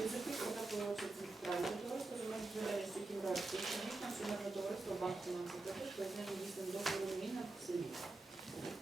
Лізаківка та Половця Центральне товариство земельних діяльності Кіровоградське економічне акціонерне товариство Банк фінансових платеж поєднання дійсним договором міна в селі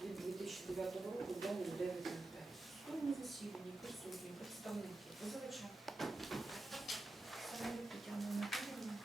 від 2009 року до 09 Судовому засіданні присутні представники позивача.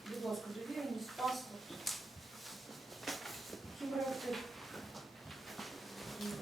Будь ласка, довіреність, паспорт. Кіровоградське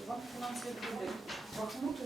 Банк фінансових кредит. Бахмут і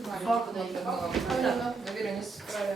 так. Довіреність справи.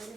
Для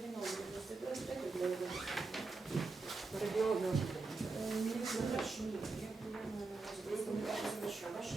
ні. Я повинна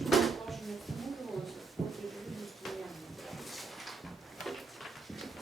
повноваження встановлювалося.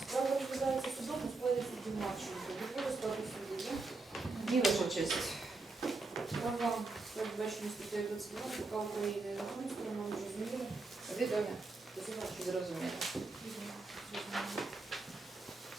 Справа розглядається судом у складі судді Марченко. Відповідно складу суду є. Ні, ваша честь. Права передбачені статтею 22 КК України. Зрозуміли. Відомі. Зрозуміло.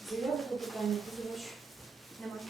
Заяви до питання позивач. Немає.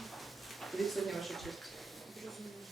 Відсутня ваша честь. Зрозуміло.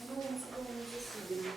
Минулому судовому засіданні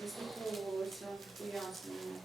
заслуховувалося пояснення.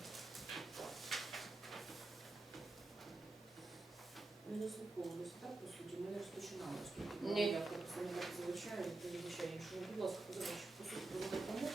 Не заслуховувалося, так, по суті, ми не розпочинали, Ні. я представника зазвичай, зазвичай іншого. Будь ласка, позивач, по суті, про допомогу.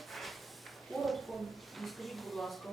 Коротко, скажіть, будь ласка,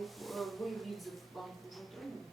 ви відзив банку вже отримали?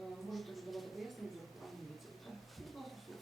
Е, Можете вже давати пояснення з урахуванням слухаю.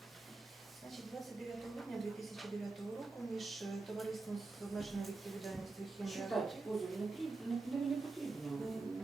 Значить, 29 грудня 2009 року між е, товариством з обмеженою відповідальністю «Хімія» Читати позов не потрібно, не, не потрібно.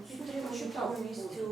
підтримує Читав повністю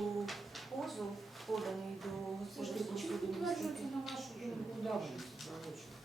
позов, поданий до Господарського Чи суду підтверджується на вашу думку давність злочину?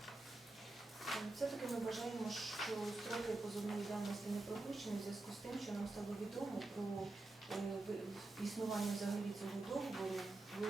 Все-таки ми вважаємо, що строки позовної давності не пропущені в зв'язку з тим, що нам стало відомо про е, існування взагалі цього договору в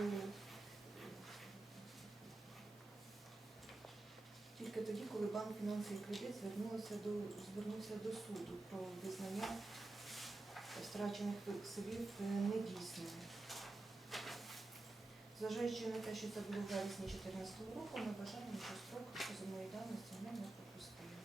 тільки тоді, коли банк фінансовий кредит звернувся до звернувся до суду про визнання втрачених векселів е, недійсними. Зважаючи на те, що це було в вересні 2014 року, ми вважаємо, що строк позовної давності ми не пропустили.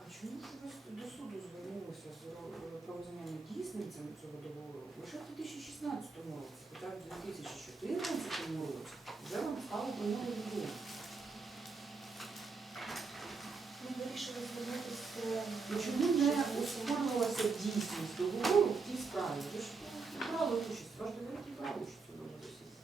А чому ж ви до суду звернулися цим- цього договору лише в 2016 році, хоча в 2014 році вже вам стало до нього відомо? Ми вирішили звернутися. Чому не оспорювалася дійсність договору в тій справі? Ви ж не брали участь, ваш договір не брав участь у судовому засіданні.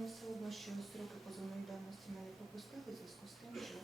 Ми Все що строки позовної давності ми не пропустили в зв'язку з тим, що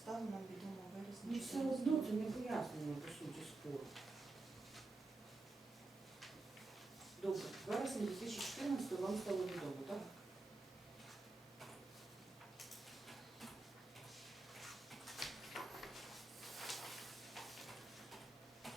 стало нам відомо вересні. Ну, все одно це не пояснення по суті спору. Добре, в вересні 2014 вам стало відомо, так?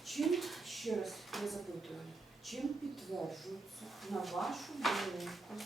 Чим, ще раз я запитую, чим підтверджується, на вашу думку,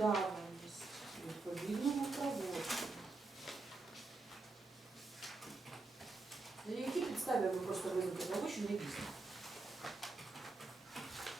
удаваність відповідного проводження На якій підставі ви просто визнати що не дійсно?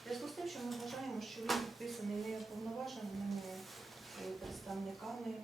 Зв'язку з тим, що ми вважаємо, що він підписаний не повноваженими е, представниками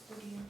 сторін,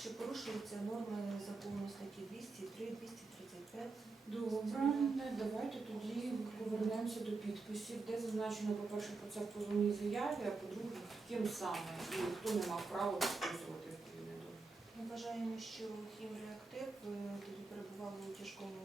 що порушуються норми закону статті 203, 235. Добре, давайте тоді повернемося до підписів, де зазначено, по-перше, про це в позовній заяві, а по-друге, ким саме і хто не мав права підписувати відповідне договір. Ми вважаємо, що хімреактив е, тоді перебував у тяжкому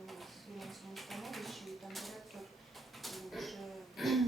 фінансовому становищі, і там директор е, вже е,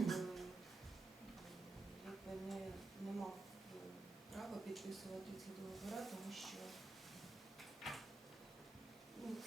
якби не, не мав права підписувати ці договори, тому що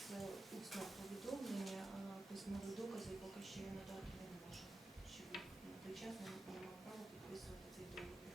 це усне повідомлення, а письмові докази поки що я надати не можу, що на той час не, мав права підписувати цей договір.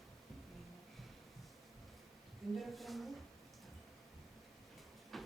Він директором був?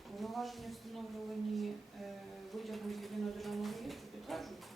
Повноваження встановлені е, витягом з єдиного державного реєстру підтверджується.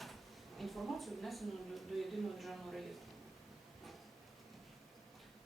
Інформацію внесено до, єдиного державного реєстру.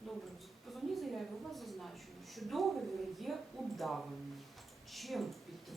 Добре, в позовній заяві у вас зазначено, що договір є удаваним. Чим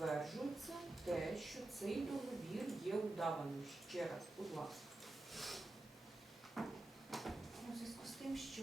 підтверджується те, що цей договір є удаваним. Ще раз, будь ласка. У зв'язку з тим, що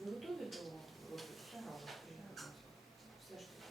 ви готові до розвитку? Все ж таки.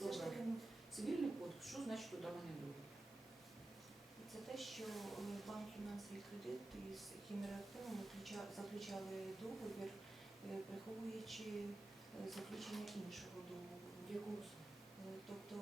Добре. Ну, Цивільний кодекс, що значить удаваний договір? Це те, що е, банк фінансовий кредит із хімереактивом заключали договір, е, приховуючи заключення іншого договору. в? Е, Тобто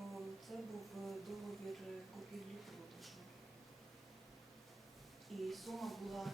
це був е, договір е, купівлі-продажу. І сума була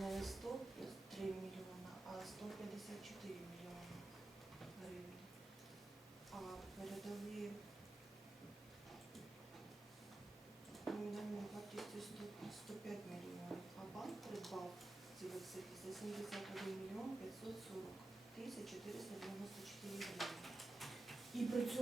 не 103 мільйона, а 154 мільйона гривень. А передали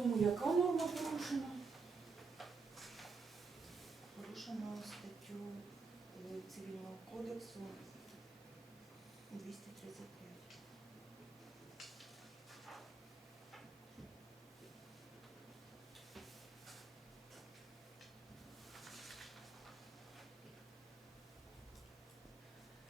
При яка норма порушена? Порушено статтю е, Цивільного кодексу 235.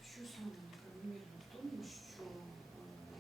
Що саме неправомірно в тому, що е,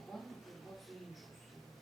банк придбав за іншу суму?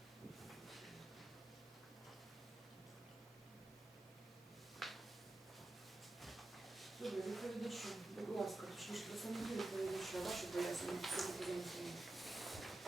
Добре, відповідачу, будь ласка, представники відповідача, ваші пояснення цього позиції.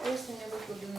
Пояснення викладено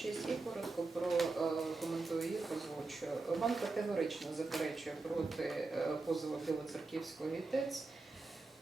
честь, і коротко прокоментую їх озвучу. Банк категорично заперечує проти е, позову Білоцерківського ІТЕЦ.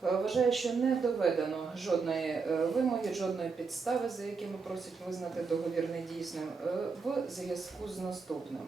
Е, Вважає, що не доведено жодної е, вимоги, жодної підстави, за якими просять визнати договір недійсним, е, в зв'язку з наступним.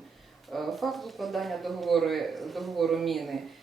Е, Факт укладання договору, договору міни е,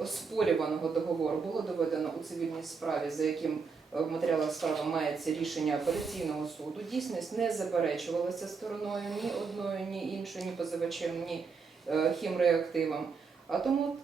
оспорюваного договору було доведено у цивільній справі, за яким е, в матеріалах справи мається рішення апеляційного суду. Дійсність не заперечувалася стороною ні одною, ні іншою, ні позивачем, ні е, хімреактивом. А тому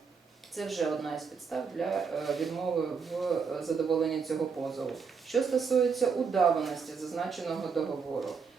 це вже одна із підстав для е, відмови в е, задоволенні цього позову. Що стосується удаваності зазначеного договору, е,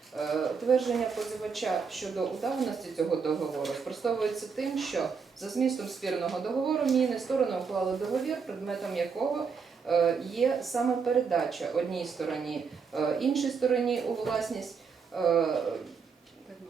твердження позивача щодо удаваності цього договору спростовується тим, що за змістом спірного договору міни сторони уклали договір, предметом якого е, є саме передача одній стороні, е, іншій стороні у власність е,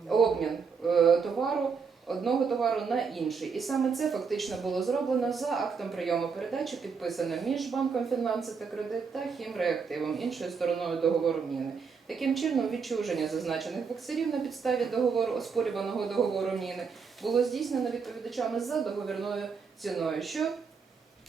обмін е, товару одного товару на інший. І саме це фактично було зроблено за актом прийому передачі, підписаним між банком фінанси та кредит та хімреактивом, іншою стороною договору міни. Таким чином, відчуження зазначених векселів на підставі договору оспорюваного договору міни було здійснено відповідачами за договірною ціною, що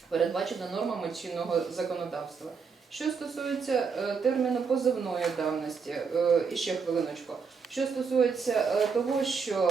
передбачено нормами чинного законодавства. Що стосується е, терміну позовної давності, е, і ще хвилиночку. Що стосується е, того, що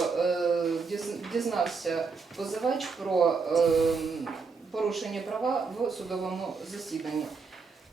дізнався позивач про е, порушені права в судовому засіданні.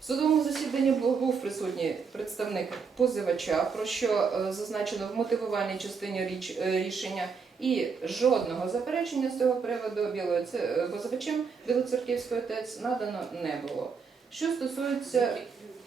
В судовому засіданні бу- був присутній представник позивача, про що е, зазначено в мотивувальній частині е, рішення, і жодного заперечення з цього приводу е, позивачем Білоцерківської ТЕЦ надано не було. Що стосується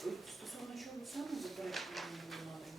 Стосовно чого саме заперечення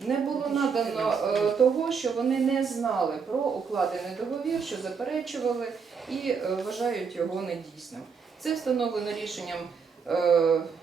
не було надано того, що вони не знали про укладений договір, що заперечували і вважають його недійсним. Це встановлено рішенням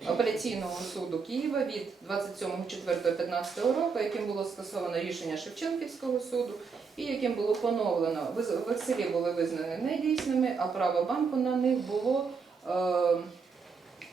апеляційного суду Києва від 27.04.15 року, яким було скасовано рішення Шевченківського суду, і яким було поновлено векселі були визнані недійсними, а право банку на них було е,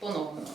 поновлено.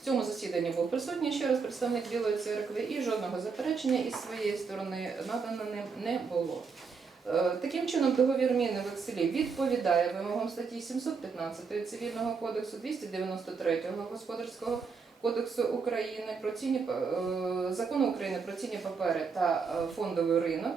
В цьому засіданні був присутній ще раз представник Білої церкви і жодного заперечення із своєї сторони надано ним не було. Е, Таким чином, договір міни векселі відповідає вимогам статті 715 Цивільного кодексу, 293 Господарського кодексу України про цінні па- е, закону України про цінні папери та е, фондовий ринок.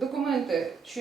Документи, що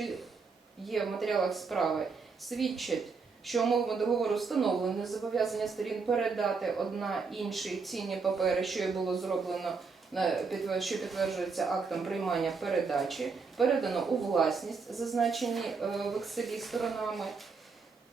є в матеріалах справи, свідчать що умовами договору встановлено зобов'язання сторін передати одна іншій цінні папери, що і було зроблено що підтверджується актом приймання передачі, передано у власність зазначені е, векселі сторонами.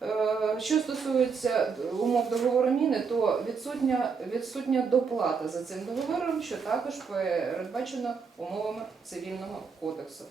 Е, Що стосується умов договору міни, то відсутня, відсутня доплата за цим договором, що також передбачено умовами цивільного кодексу.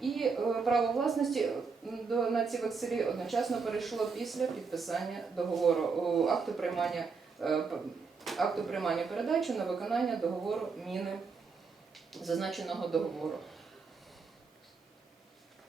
І е, право власності на ці векселі одночасно перейшло після підписання договору акту приймання акту приймання передачі на виконання договору міни зазначеного договору.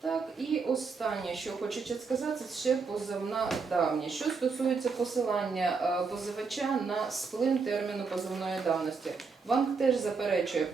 Так, і останнє, що хочеться сказати, це ще позовна давність. Що стосується посилання е, позивача на сплин терміну позовної давності, банк теж заперечує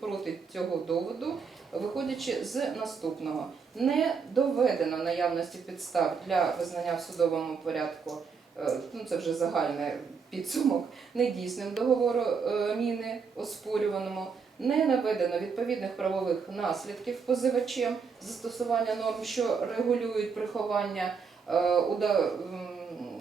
проти цього доводу, виходячи з наступного: не доведено наявності підстав для визнання в судовому порядку. е, Ну, це вже загальний підсумок недійсним договору е, міни оспорюваному, не наведено відповідних правових наслідків позивачем застосування норм, що регулюють приховання е, уда-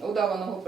удаваного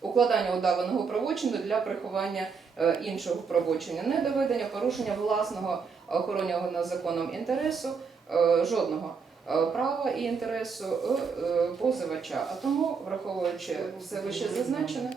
укладання удаваного правочину для приховання е, іншого правочину, не доведення порушення власного охоронюваного законом інтересу, жодного права і інтересу позивача. А тому, враховуючи все вище зазначене,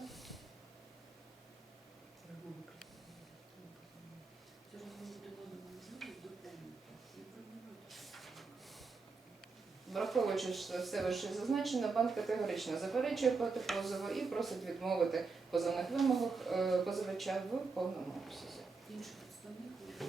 Враховуючи все вище зазначене, банк категорично заперечує проти позову і просить відмовити позовних вимогах е, позивача в повному обсязі.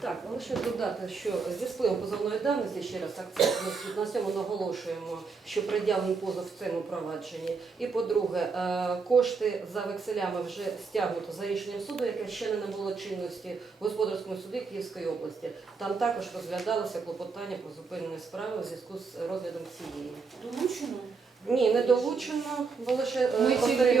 Так, лише додати, що зі спливом позовної давності ще раз акцент на- цьому наголошуємо, що пред'явлений позов в цьому провадженні. І по-друге, е, кошти за векселями вже стягнуто за рішенням суду, яке ще не набуло чинності в господарському суді Київської області. Там також розглядалося клопотання про зупинення справи у зв'язку з розглядом цієї. Долучено. Ні, не долучено, бо лише е, Ми тільки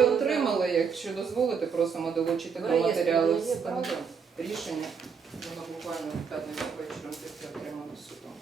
отримали, якщо дозволите, просимо долучити до матеріалу так. рішення. Воно буквально в п'ятницю вечором після отримано судом.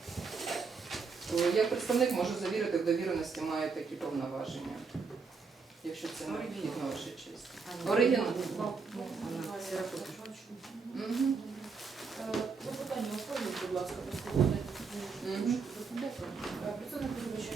То Я представник можу завірити в довіреності, маю такі повноваження. Якщо це необхідно, ваша честь. Оригінал. Запитання оформіть, будь ласка, представник. Представник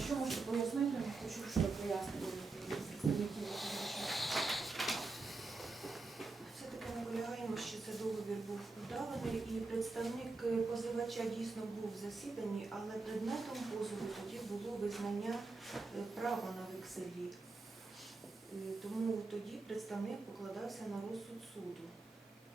що можете пояснити? Хочу, що пояснили представників позивача. Все таки наполягаємо, що це договір був удаваний, і представник е, позивача дійсно був в засіданні, але предметом позову тоді було визнання е, права на векселі. Е, Тому тоді представник покладався на розсуд суду,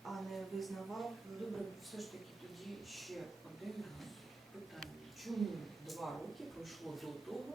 а не визнавав Добре, все ж таки тоді ще один раз питання. Чому два роки пройшло до того,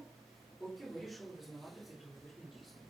поки вирішили визнавати цей договір недійсним?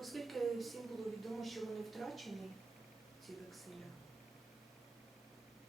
Оскільки всім було відомо, що вони втрачені, ці векселя,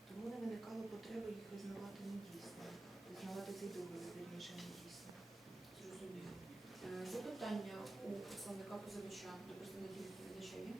тому не виникало потреби їх визнавати недійсними, визнавати цей договір дійсне. Зрозуміло. Е, Запитання у представника позивача до представників відповідача є?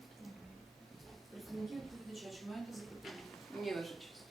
Представників відповідача, чи маєте запитання? Ні, ваша честь.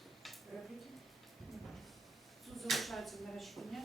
Репліки? Суд залишається в нарешті дня.